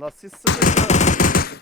La siz sıkıştı.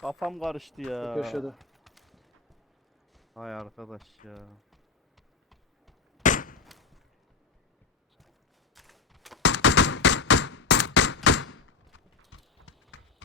Kafam karıştı ya. Bu köşede. Hay arkadaş ya.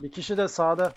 Bir kişi de sağda.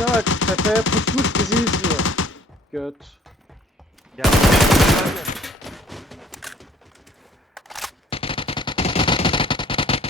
Tane bak tepeye pusmuş bizi izliyor. Göt. Gel.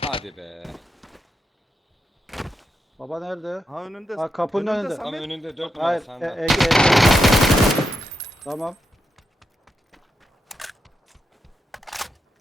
Hadi be. Baba nerede? Ha önünde. Ha, kapının önünde. Tam Samet. önünde 4 numara Hayır, e, sağında. Ege, Ege. Tamam.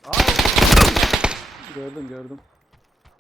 Aa, Gördüm, gördüm.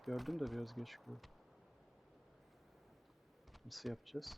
Gördüm de biraz geç gördüm. Nasıl yapacağız?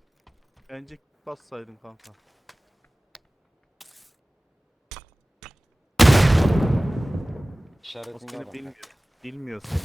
bence bassaydın kanka. Adam. bilmiyor. Bilmiyorsun.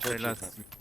Çok iyi Helal. kanka.